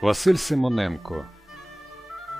Василь Симоненко.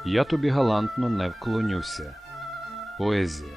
Я тобі галантно не вклонюся. Поезія.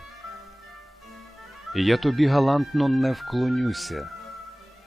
Я тобі галантно не вклонюся.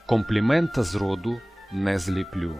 Комплімента зроду не зліплю.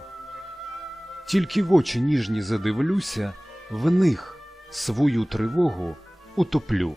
Тільки в очі ніжні задивлюся, в них свою тривогу утоплю.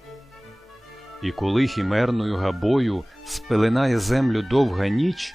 І коли хімерною габою спеленає землю довга ніч,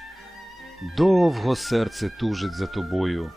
довго серце тужить за тобою,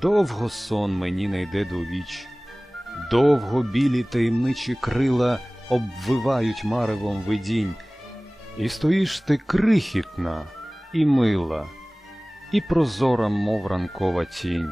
довго сон мені не йде до віч, довго білі таємничі крила обвивають маревом видінь, і стоїш ти крихітна і мила, і прозора, мов ранкова тінь,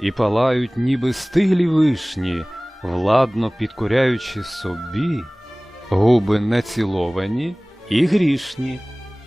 і палають, ніби стиглі вишні, владно підкоряючи собі, губи неціловані і грішні,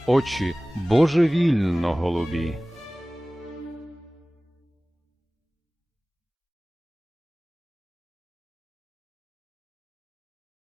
очі божевільно голубі.